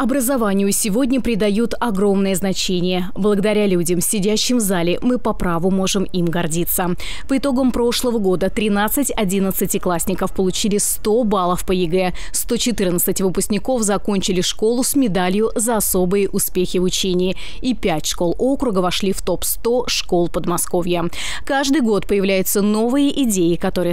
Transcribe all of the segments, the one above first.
Образованию сегодня придают огромное значение. Благодаря людям, сидящим в зале, мы по праву можем им гордиться. По итогам прошлого года 13 11-классников получили 100 баллов по ЕГЭ. 114 выпускников закончили школу с медалью за особые успехи в учении. И 5 школ округа вошли в топ-100 школ Подмосковья. Каждый год появляются новые идеи, которые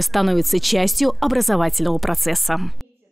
становятся частью образовательного процесса.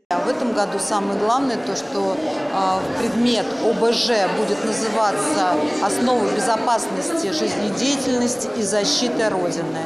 А в этом году самое главное то, что э, предмет ОБЖ будет называться «Основы безопасности жизнедеятельности и защиты Родины».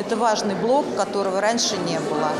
Это важный блок, которого раньше не было.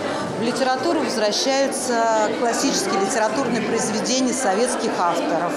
В литературу возвращаются классические литературные произведения советских авторов.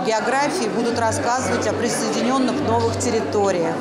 В географии будут рассказывать о присоединенных новых территориях.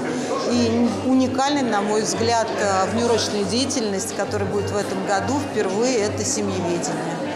И уникальной, на мой взгляд, э, внеурочная деятельность, которая будет в этом году впервые, это семьеведение.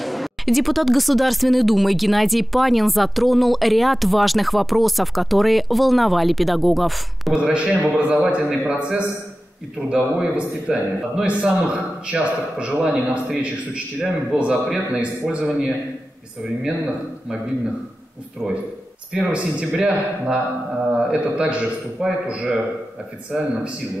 Депутат Государственной Думы Геннадий Панин затронул ряд важных вопросов, которые волновали педагогов. Возвращаем в образовательный процесс и трудовое воспитание. Одно из самых частых пожеланий на встречах с учителями был запрет на использование современных мобильных устройств. С 1 сентября на, э, это также вступает уже официально в силу.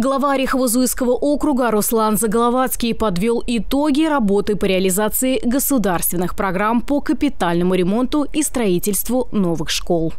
Глава Орехово-Зуйского округа Руслан Заголовацкий подвел итоги работы по реализации государственных программ по капитальному ремонту и строительству новых школ.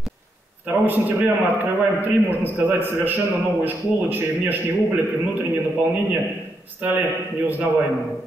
2 сентября мы открываем три, можно сказать, совершенно новые школы, чей внешний облик и внутреннее наполнение стали неузнаваемыми.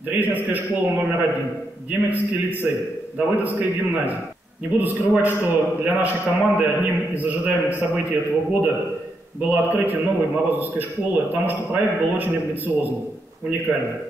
Дрезденская школа номер один, Демиковский лицей, Давыдовская гимназия. Не буду скрывать, что для нашей команды одним из ожидаемых событий этого года было открытие новой Морозовской школы, потому что проект был очень амбициозным, уникальным.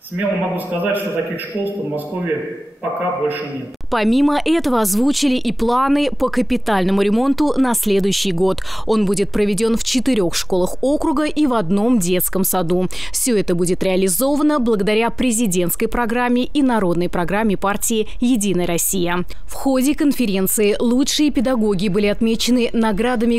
Смело могу сказать, что таких школ в Подмосковье пока больше нет. Помимо этого озвучили и планы по капитальному ремонту на следующий год. Он будет проведен в четырех школах округа и в одном детском саду. Все это будет реализовано благодаря президентской программе и народной программе партии «Единая Россия». В ходе конференции лучшие педагоги были отмечены наградами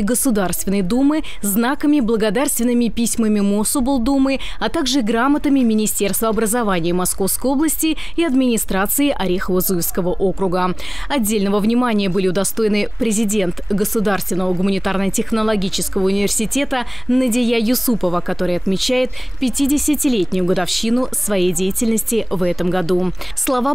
Государственной Думы, знаками, благодарственными письмами Мособлдумы, а также грамотами Министерства образования Московской области и администрации Орехово-Зуевского округа округа. Отдельного внимания были удостоены президент Государственного гуманитарно-технологического университета Надия Юсупова, который отмечает 50-летнюю годовщину своей деятельности в этом году. Слова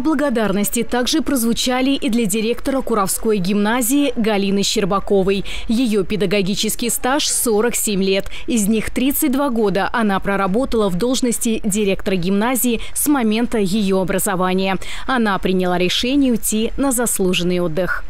благодарности также прозвучали и для директора Куровской гимназии Галины Щербаковой. Ее педагогический стаж 47 лет. Из них 32 года она проработала в должности директора гимназии с момента ее образования. Она приняла решение уйти на заслуженный отдых.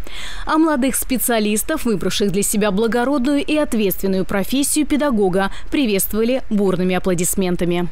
А молодых специалистов, выбравших для себя благородную и ответственную профессию педагога, приветствовали бурными аплодисментами.